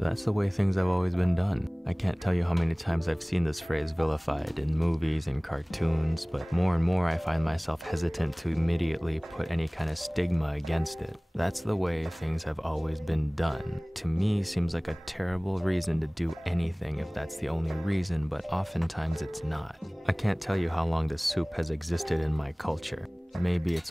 That's the way things have always been done. I can't tell you how many times I've seen this phrase vilified in movies and cartoons, but more and more I find myself hesitant to immediately put any kind of stigma against it. That's the way things have always been done. To me, seems like a terrible reason to do anything if that's the only reason, but oftentimes it's not. I can't tell you how long this soup has existed in my culture. Maybe it's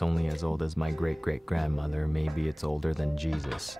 only as old as my great great grandmother, maybe it's older than Jesus.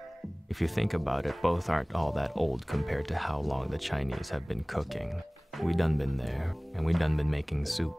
If you think about it, both aren't all that old compared to how long the Chinese have been cooking. We done been there, and we done been making soup.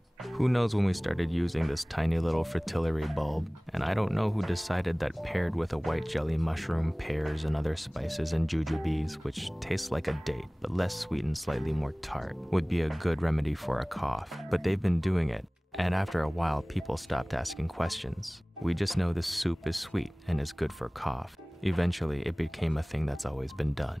Who knows when we started using this tiny little fritillary bulb, and I don't know who decided that paired with a white jelly mushroom, pears, and other spices and jujubes, which taste like a date but less sweet and slightly more tart, would be a good remedy for a cough. But they've been doing it, and after a while, people stopped asking questions. We just know this soup is sweet and is good for cough. Eventually, it became a thing that's always been done.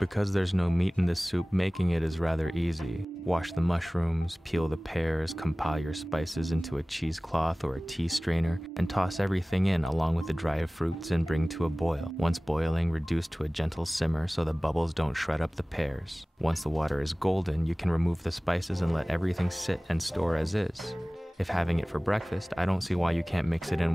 Because there's no meat in this soup, making it is rather easy. Wash the mushrooms, peel the pears, compile your spices into a cheesecloth or a tea strainer, and toss everything in along with the dried fruits and bring to a boil. Once boiling, reduce to a gentle simmer so the bubbles don't shred up the pears. Once the water is golden, you can remove the spices and let everything sit and store as is. If having it for breakfast, I don't see why you can't mix it in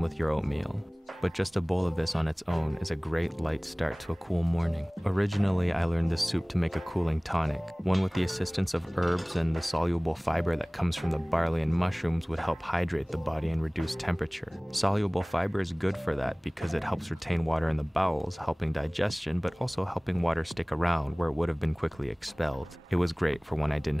with your oatmeal but just a bowl of this on its own is a great light start to a cool morning. Originally, I learned this soup to make a cooling tonic. One with the assistance of herbs and the soluble fiber that comes from the barley and mushrooms would help hydrate the body and reduce temperature. Soluble fiber is good for that because it helps retain water in the bowels, helping digestion, but also helping water stick around where it would have been quickly expelled. It was great for when I didn't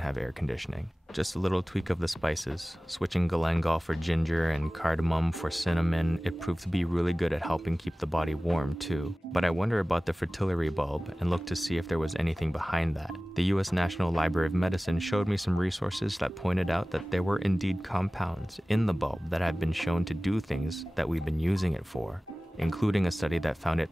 have air conditioning. Just a little tweak of the spices, switching galangal for ginger and cardamom for cinnamon, it proved to be really good at helping keep the body warm too. But I wonder about the fritillary bulb and looked to see if there was anything behind that. The US National Library of Medicine showed me some resources that pointed out that there were indeed compounds in the bulb that had been shown to do things that we've been using it for, including a study that found it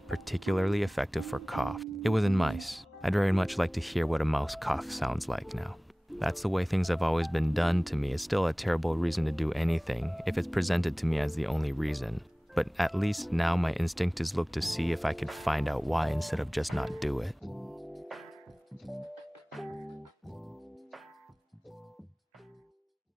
particularly effective for cough. It was in mice. I'd very much like to hear what a mouse cough sounds like now. That's the way things have always been done to me is still a terrible reason to do anything if it's presented to me as the only reason. But at least now my instinct is look to see if I could find out why instead of just not do it.